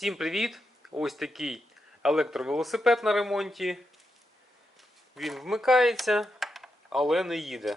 Всім привіт! Ось такий електровелосипед на ремонті. Він вмикається, але не їде.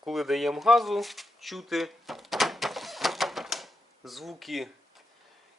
Коли даємо газу, чути звуки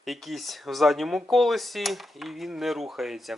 якісь в задньому колесі і він не рухається.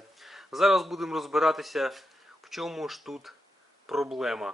Зараз будемо розбиратися, в чому ж тут проблема.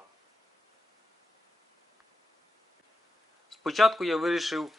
Спочатку я вирішив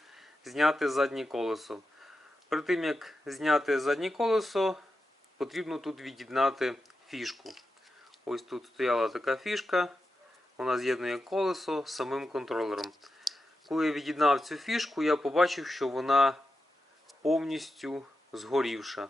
зняти заднє колесо. Перед тим як зняти заднє колесо, потрібно тут від'єднати фішку. Ось тут стояла така фішка, вона з'єднує колесо з самим контролером. Коли я від'єднав цю фішку, я побачив, що вона повністю згорівша.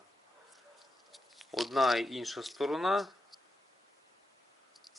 Одна і інша сторона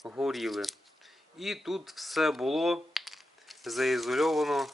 горіли. І тут все було заізольовано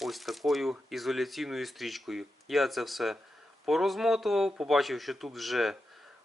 ось такою ізоляційною стрічкою. Я це все порозмотував, побачив, що тут вже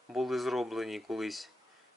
були зроблені колись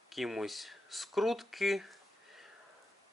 кимось скрутки.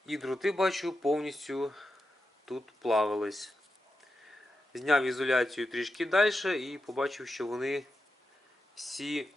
І дроти бачу повністю тут плавились. Зняв ізоляцію трішки далі і побачив, що вони всі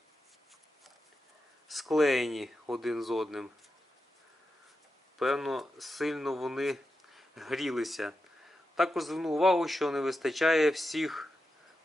склеєні один з одним. Певно, сильно вони грілися. Також звернув увагу, що не вистачає всіх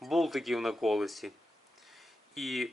болтиків на колесі. І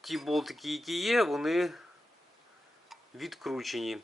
ті болтики, які є, вони відкручені.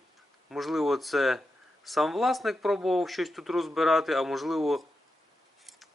Можливо, це сам власник пробував щось тут розбирати, а можливо,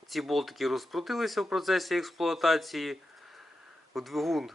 ці болтики розкрутилися в процесі експлуатації. В двигун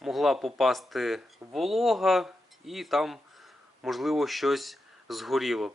могла попасти волога, і там, можливо, щось згоріло.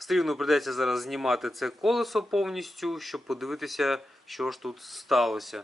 Все рівно прийдеться зараз знімати це колесо повністю, щоб подивитися, що ж тут сталося.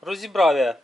Розібрав я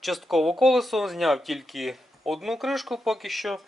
частково колесо, зняв тільки одну кришку поки що.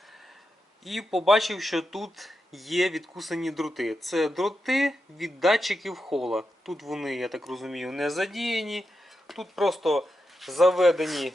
І побачив, що тут є відкусані дроти. Це дроти від датчиків хола. Тут вони, я так розумію, не задіяні. Тут просто заведені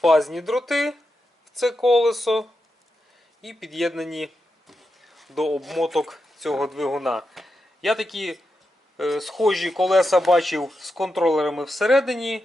фазні дроти в це колесо і під'єднані до обмоток цього двигуна. Я такі е, схожі колеса бачив з контролерами всередині.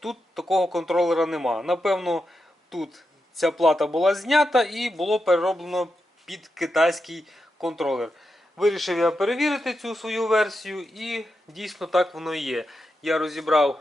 Тут такого контролера нема. Напевно, тут ця плата була знята і було перероблено під китайський контролер. Вирішив я перевірити цю свою версію, і дійсно так воно і є. Я розібрав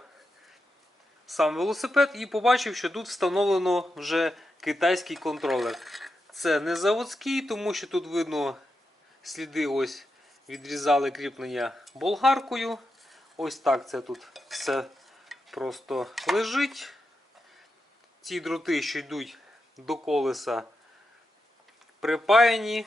сам велосипед і побачив, що тут встановлено вже китайський контролер. Це не заводський, тому що тут видно сліди ось відрізали кріплення болгаркою. Ось так це тут все просто лежить. Ці дроти, що йдуть до колеса, припаяні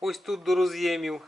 ось тут до роз'ємів.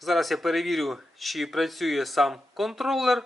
Зараз я перевірю, чи працює сам контролер.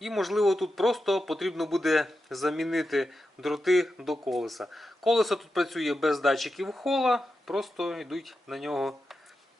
І, можливо, тут просто потрібно буде замінити дроти до колеса. Колесо тут працює без датчиків хола, просто йдуть на нього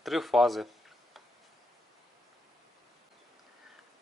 три фази.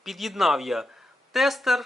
Під'єднав я тестер.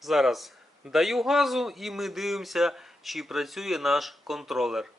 Зараз даю газу і ми дивимося, чи працює наш контролер.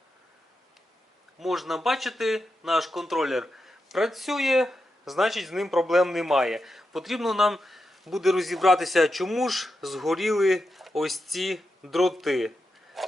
Можна бачити, наш контролер працює, значить з ним проблем немає. Потрібно нам буде розібратися, чому ж згоріли ось ці дроти.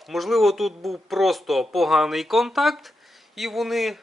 Можливо, тут був просто поганий контакт, і вони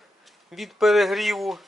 від перегріву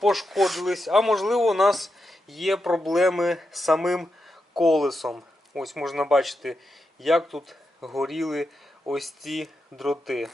пошкодились, а можливо, у нас є проблеми з самим колесом. Ось можна бачити, як тут горіли ось ці дроти.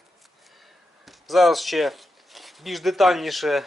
Зараз ще більш детальніше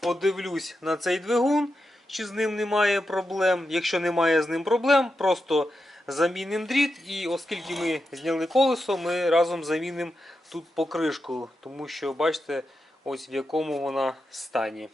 подивлюсь на цей двигун, чи з ним немає проблем. Якщо немає з ним проблем, просто замінимо дріт. І оскільки ми зняли колесо, ми разом замінимо тут покришку, тому що бачите, ось в якому вона стані.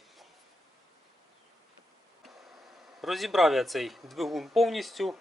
Розібрав я цей двигун повністю,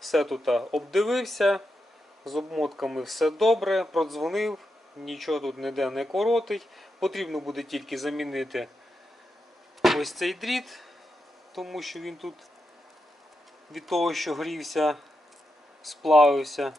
все тут обдивився, з обмотками все добре, продзвонив, нічого тут ніде не коротить. Потрібно буде тільки замінити ось цей дріт, тому що він тут від того, що грівся, сплавився.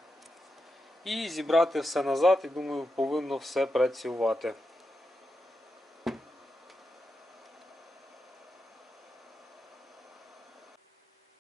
І зібрати все назад, і думаю, повинно все працювати.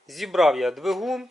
Зібрав я двигун.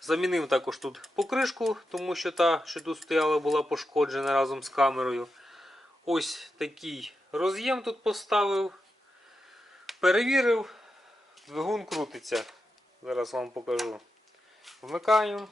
Замінив також тут покришку, тому що та, що тут стояла, була пошкоджена разом з камерою. Ось такий роз'єм тут поставив. Перевірив, двигун крутиться. Зараз вам покажу. Вмикаю.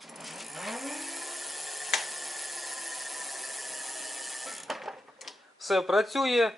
Все працює.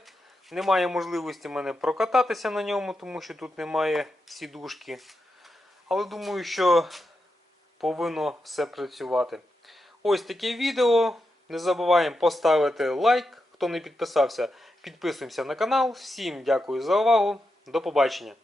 Немає можливості мене прокататися на ньому, тому що тут немає сідушки. Але думаю, що повинно все працювати. Ось таке відео. Не забуваємо поставити лайк. Хто не підписався, підписуємося на канал. Всім дякую за увагу. До побачення.